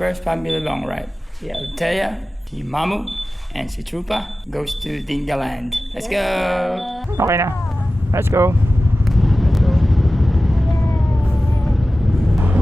first family long ride. Si Altea, si Mamu, and si Trupa goes to Dingaland. Let's go! Okay na. Let's go.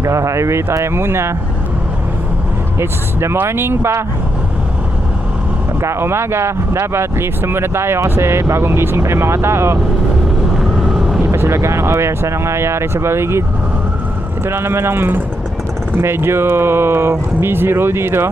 Ga-highway tayo muna. It's the morning pa. Pagka umaga, dapat leaves na muna tayo kasi bagong gising pa yung mga tao. Hindi pa sila gaano aware sa nangyayari sa paligid. Ito lang naman ang medyo busy road dito.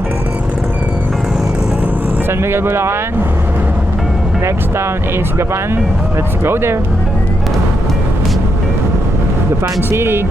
San Miguel, Bulacan. Next town is Gapan. Let's go there. Gapan City.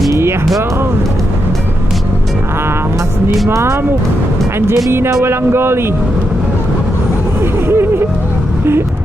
Yahoo! Angas ni Mamu. Angelina walang goalie.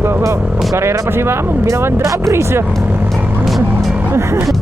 go, go. Pagkarera pa si Mamu. Ginawan drag race. ah.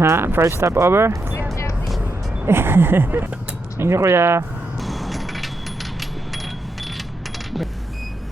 ha? First stop over? Thank you, kuya.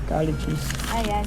College cheese. Ayan.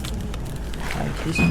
College cheese.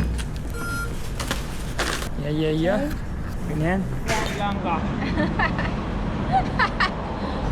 Yeah, yeah, yeah. Ganyan. Lang ka.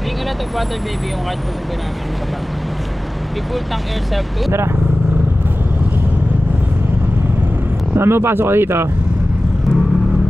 Hindi ko na to water baby yung card ko sa namin sa bag. People tank yourself to. Tara. Mama, pasok ka dito.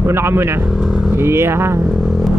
Una ka muna. Yeah.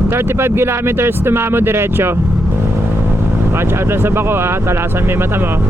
35 kilometers to Mamo diretso. Watch out lang sa bako ah. Talasan may mata mo.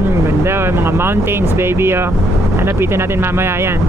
Hmm, ganda oh. Mga mountains baby oh. Hanapitin natin mamaya yan.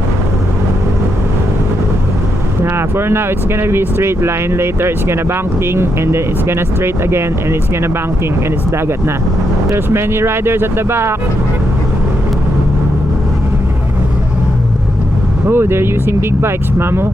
Yeah, for now it's gonna be straight line. Later it's gonna banking and then it's gonna straight again and it's gonna banking and it's dagat na. There's many riders at the back. Oh, they're using big bikes, mamo.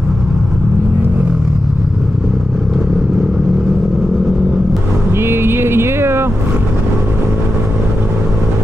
Yeah, yeah, yeah.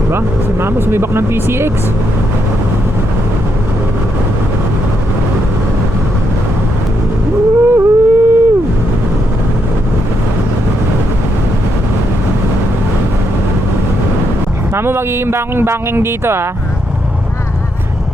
Diba? Si mamo sumibak ng PCX. Mamo magiging banking-banking dito ah.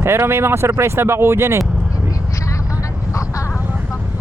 Pero may mga surprise na bako dyan eh.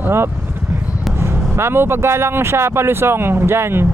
Op. Mamu, pagka lang siya palusong, dyan.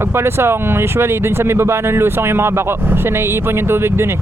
Pag palusong, usually dun sa may baba ng lusong yung mga bako. Kasi naiipon yung tubig dun eh.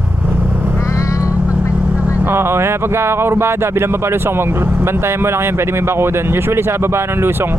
Oo, eh, pagka kaurbada, bilang mapalusong, magbantayan mo lang yan, pwede may bako dun. Usually sa baba ng lusong.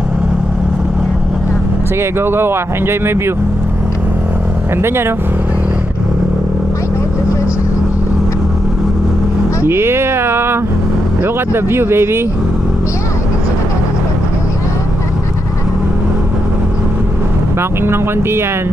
Sige, go go ka. Enjoy my view. Ganda niya, no? Yeah! Look at the view, baby. Banking ng konti yan.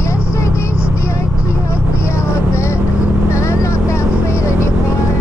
Yesterday's DRT helped out and I'm not that afraid anymore.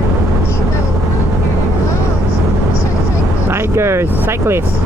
Bikers, cyclists.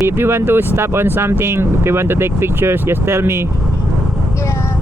If you want to stop on something, if you want to take pictures, just tell me. yeah.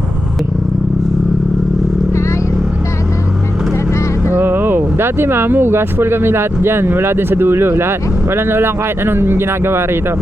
Ayos mo na, ganda na. Oo. Dati mamu, gas full kami lahat dyan. Wala din sa dulo. Lahat. Wala na walang kahit anong ginagawa rito.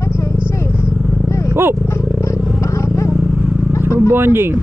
Okay, safe. Good. Oh! Bonding.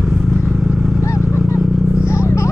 Oh go!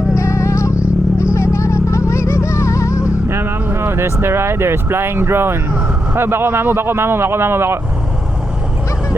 Yeah, mamu. Oh, there's the riders flying drone. Oh, bako mamu, bako mamu, bako mamu, bako.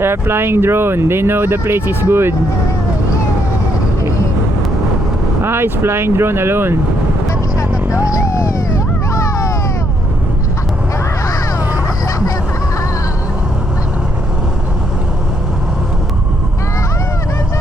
They're flying drone. They know the place is good. He's flying drone alone. Let me try them now.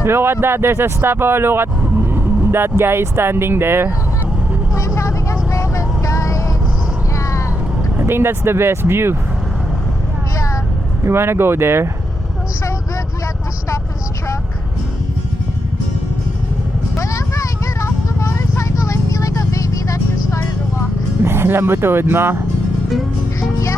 Look at that. There's a stop. Oh, look at that guy standing there. Please having us moment, guys. Yeah. I think that's the best view. Yeah. You wanna go there? Lambutod mo. yeah.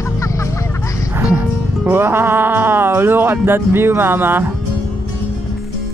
Wow! Look at that view, mama.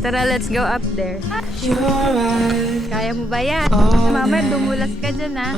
Tara, let's go up there. Kaya mo ba yan? Mama, dumulas ka dyan ah.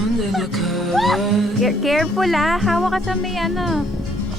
Care- careful ah. Hawak ka sa may ano.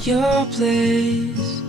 Your place,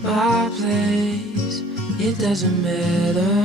my place, it doesn't matter.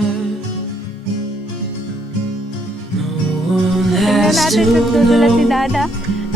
No one Tingnan has natin to nagdudulas si know. Dada.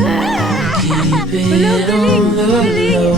Galing, it on the low.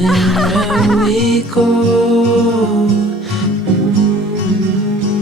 And we go.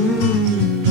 Mm,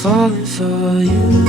Falling for. You.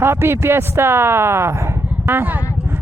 Happy Fiesta! Ah,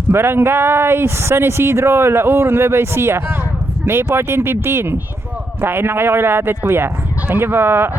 Barangay San Isidro, Laur, Nueva Ecija. May 14-15. Kain lang kayo kay lahat kuya. Thank you po.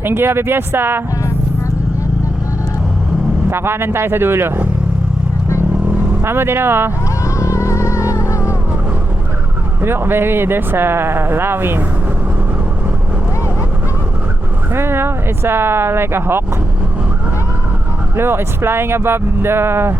Thank you, Happy Fiesta! Kakanan tayo sa dulo. Mama, din mo. Look, baby, there's a lawin. You know, it's uh, like a hawk. Look, it's flying above the.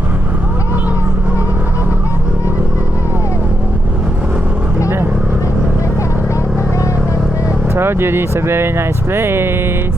told you this is a very nice place.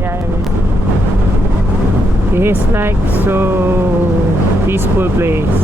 Yeah, it is like so peaceful place.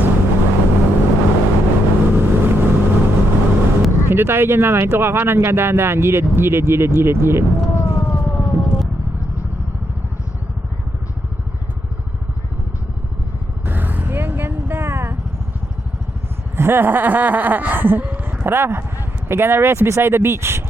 Hinto tayo dyan mama, hinto ka kanan ka dahan-dahan, gilid, gilid, gilid, gilid, gilid. Yan, ganda. Tara, we're gonna rest beside the beach.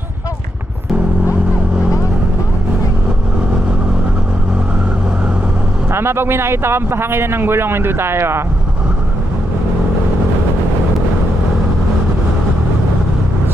Mama, pag may nakita kang pahanginan ng gulong, hinto tayo ah.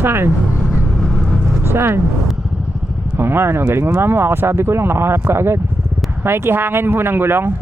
Saan? Saan? Oo nga, no, galing mo mamo. Ako sabi ko lang, nakahanap ka agad. May kihangin po ng gulong.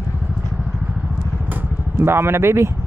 Baka mo na, baby.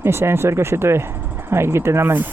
May sensor kasi to eh. Nakikita naman.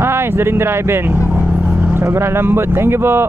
Ay, isa rin driving. Sobrang lambot. Thank you po.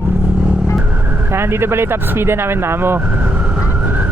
Yan, dito pala yung top speed na namin, mamo.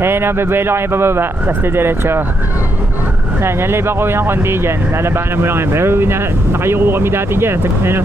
Eh, no, bebelo kayo pababa. Tapos diretso. Yan, yan live ako yung konti dyan. Lalabanan mo lang yan. Pero na, nakayuko kami dati dyan. Ano,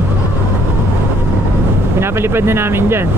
pinapalipad na namin dyan.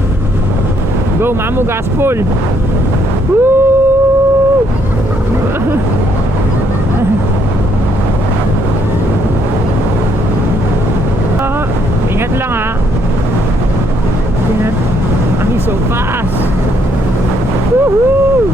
Go, mamo, gas full. Woo! Ah, ingat lang ha. Ingat. Ang so fast. Woohoo!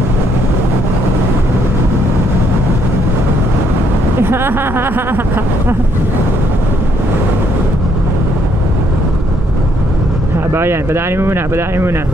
Haba yan. Padaanin mo muna. Padaanin mo muna.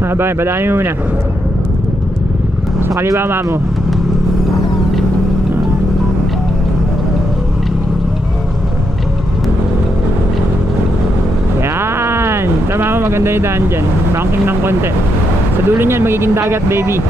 Haba yan. Padaanin mo muna. Sa kaliwa mamo. Tama mo maganda yung daan dyan. Banking ng konti. Sa dulo niyan magiging dagat baby.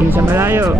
Hindi sa malayo.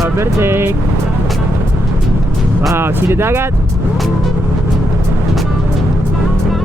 Overtake. Wow, sila dagat.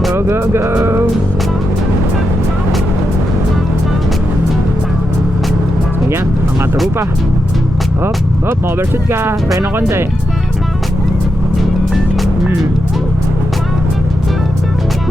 Go, go, go. Ayan, mga trupa. Hop, hop, ma-overshoot ka. Preno konti. Hmm.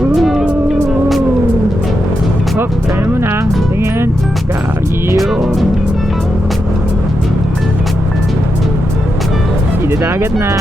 Woo! Hop, preno mo na. Tingin. Kayo. Sila dagat na.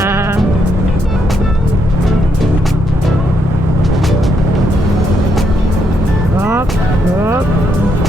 Hop, hop.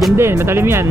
Diyan din, matalim yan.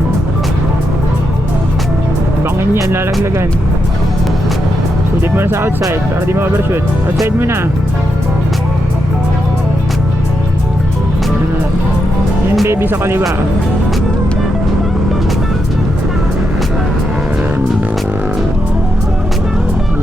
Bangin yan, lalaglagan. Silip mo na sa outside para di mo overshoot. Outside mo na. Ah, Yan baby sa kaliwa.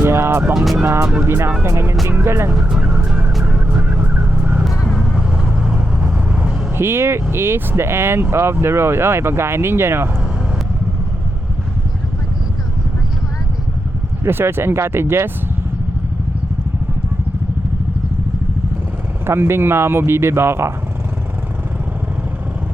Yabang ni Mamo binangke ngayon tinggalan. Here is the end of the road. Oh, may pagkain din dyan, oh. Resorts and cottages. Kambing mamo bibe baka.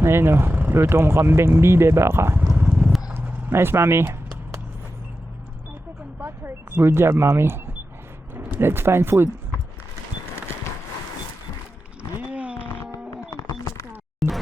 Ayun, oh. Lutong kambing bibe baka. Nice, mommy. Good job, mommy. Let's find food.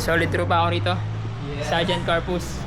Solid tropa ako rito. Sergeant Corpus.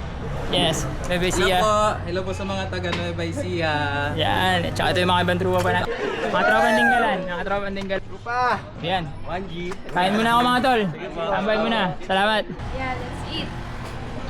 Yes. Bebe Hello siya. po. Hello po sa mga taga Nueva Ecija. Yan. Tsaka ito yung mga ibang tropa pa natin. Mga tropa dinggalan. Mga tropa dinggalan. Trupa! Yan. 1G. Kain muna ako mga tol. Tambay muna. Salamat. Yeah, let's eat.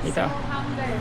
Ito. Hunger.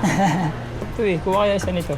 Ito eh. Kuha kayo isa nito.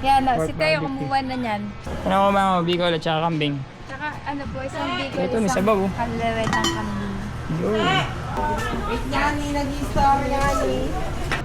Yan, no, Pork si barbecue. kumuha na niyan. Ano ko mga bicol at saka kambing. Tsaka ano po, isang bigol, Ito, may isang sabaw, oh. kalawet ng kambing. Yun.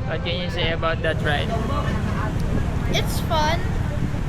What can you say about that ride? It's fun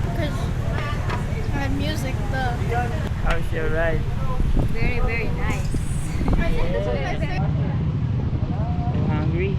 because I have music though. How's your ride? Very, very nice. I'm hungry.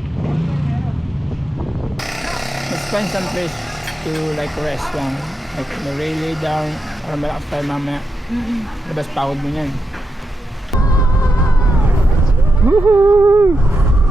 Let's find some place to like rest lang. Like the rail lay down or malakas tayo mamaya. Labas pagod mo yan. Woohoo!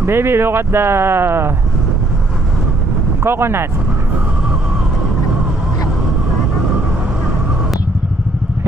Baby, look at the coconut.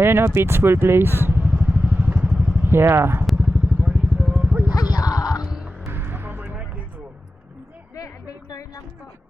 Ayan o, peaceful place. Yeah.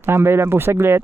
Tambay lang po saglit.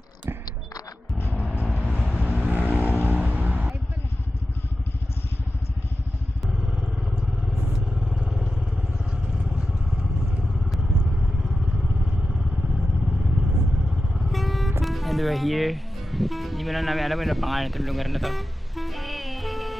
Na namin alam ano pangalan itong lugar na to.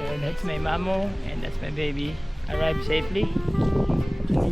So that's my mamo and that's my baby. Arrived safely.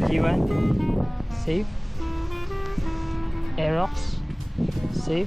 G1. Safe. Aerox. Safe.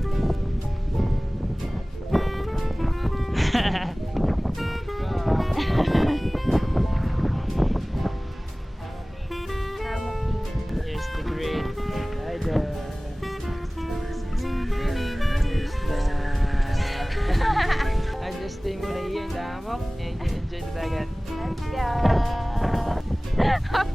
Here's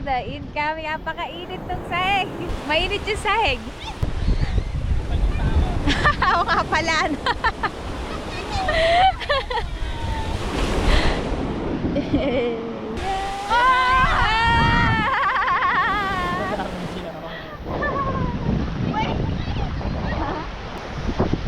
heat? Dada, in kami. Napakainit ng sahig. Mainit yung sahig. Oo nga pala. no?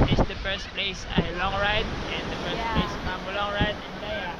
This is the first place I long ride and the first Yeah. place Mamo long ride in Daya.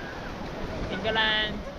Tinggalan.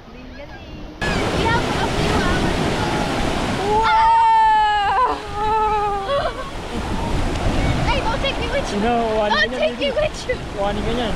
Hey, don't take me with you. Sino? Wani Don't take me with you. Wani ganyan.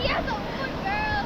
He has a wood girl.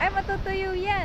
Ay, matutuyo yan.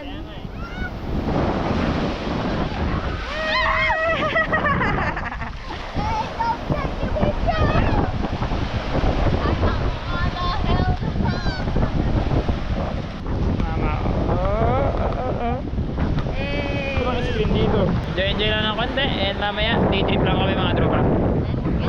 Konti and mamaya day trip lang kami mga tropa.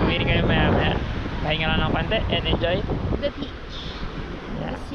Pwede kayo maya maya. Pahinga lang ng konti and enjoy. The beach.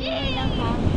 Yeah. Hangin.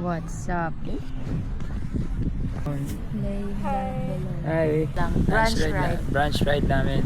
What's up? Ay, Lang, branch ride. Branch ride namin.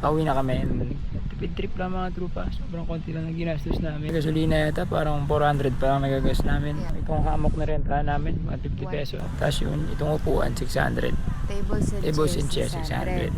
Pauwi na kami. Tipid trip lang mga trupa. Sobrang konti lang ang ginastos namin. Gasolina yata parang 400 pa lang nagagas namin. Yeah. Itong hammock na renta namin, 150 One. peso. Tapos yun, itong upuan, 600. Tables and Tables and chairs, chairs, 600.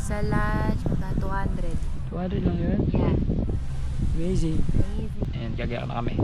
Sa lunch, magka 200. 200 lang yun. Yeah. Amazing. Amazing. And gagaya na kami.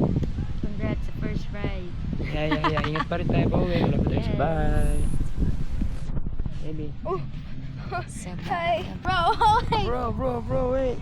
Congrats sa first ride. Yeah, yeah, yeah. Ingat pa rin tayo pa uwi. Wala pa tayo sa Yes. bahay. Baby. Hi. Bro, Bro, bro, bro, wait.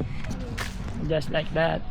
Just like that.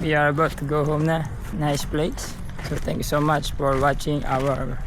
We are about to go home now. Nice place. So thank you so much for watching our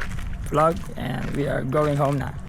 vlog and we are going home na.